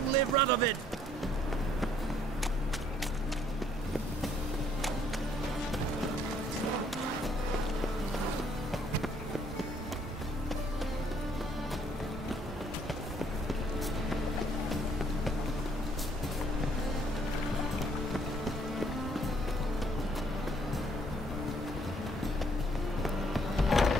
Long live Radovid!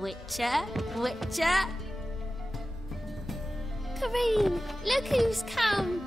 Witcher, Witcher. Corinne, look who's come.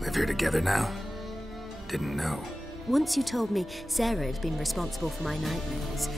Live here together now? Didn't know. Once you told me Sarah had been responsible for my nightmares,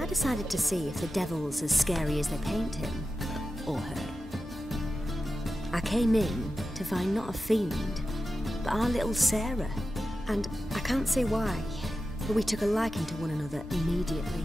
I decided to see if the devil's as scary as they paint him. Or her. I came in to find not a fiend, but our little Sarah. And I can't say why, but we took a liking to one another immediately.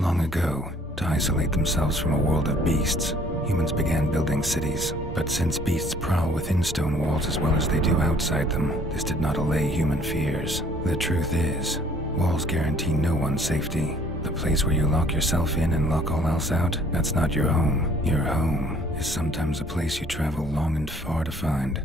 Long ago, to isolate themselves from a world of beasts, humans began building cities. But since beasts prowl within stone walls as well as they do outside them, this did not allay human fears. The truth is, walls guarantee no one's safety. The place where you lock yourself in and lock all else out, that's not your home. Your home is sometimes a place you travel long and far to find.